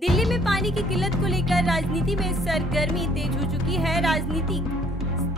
दिल्ली में पानी की किल्लत को लेकर राजनीति में सरगर्मी तेज हो चुकी है। राजनीति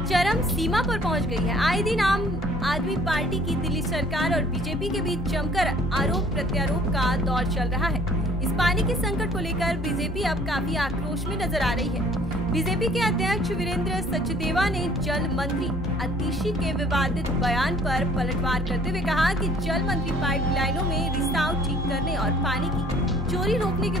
चरम सीमा पर पहुँच गई है। आए दिन आम आदमी पार्टी की दिल्ली सरकार और बीजेपी के बीच जमकर आरोप प्रत्यारोप का दौर चल रहा है। इस पानी के संकट को लेकर बीजेपी अब काफ़ी आक्रोश में नज़र आ रही है। बीजेपी के अध्यक्ष वीरेंद्र सचदेवा ने जल मंत्री अतिशी के विवादित बयान पर पलटवार करते हुए कहा कि जल मंत्री पाइपलाइनों में रिसाव ठीक करने और पानी की चोरी रोकने के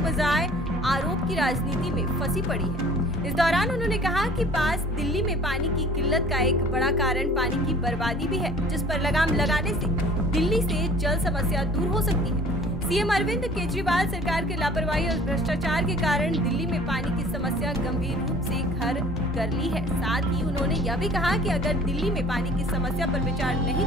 बजाय आरोप की राजनीति में फंसी पड़ी है। इस दौरान उन्होंने कहा कि पास दिल्ली में पानी की किल्लत का एक बड़ा कारण पानी की बर्बादी भी है, जिस पर लगाम लगाने से दिल्ली से जल समस्या दूर हो सकती है। सीएम अरविंद केजरीवाल सरकार के लापरवाही और भ्रष्टाचार के कारण दिल्ली में पानी की समस्या गंभीर रूप से घर कर ली है। साथ ही उन्होंने यह भी कहा कि अगर दिल्ली में पानी की समस्या पर विचार नहीं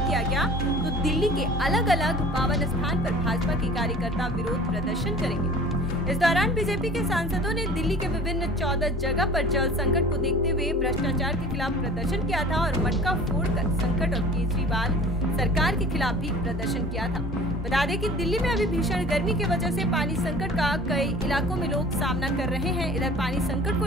किया गया तो दिल्ली के अलग अलग बावन स्थान पर भाजपा के कार्यकर्ता विरोध प्रदर्शन करेंगे। इस दौरान बीजेपी के सांसदों ने दिल्ली के विभिन्न चौदह जगह पर जल संकट को देखते हुए भ्रष्टाचार के खिलाफ प्रदर्शन किया था और मटका फोड़कर संकट और केजरीवाल सरकार के खिलाफ भी प्रदर्शन किया था। बता दें कि दिल्ली में अभी भीषण गर्मी की वजह से पानी संकट का कई इलाकों में लोग सामना कर रहे हैं। इधर पानी संकट को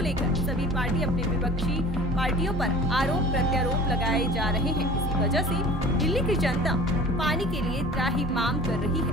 लेकर सभी पार्टी अपने विपक्षी पार्टियों पर आरोप प्रत्यारोप लगाए जा रहे हैं। इसी वजह से दिल्ली की जनता पानी के लिए त्राही मांग कर रही है।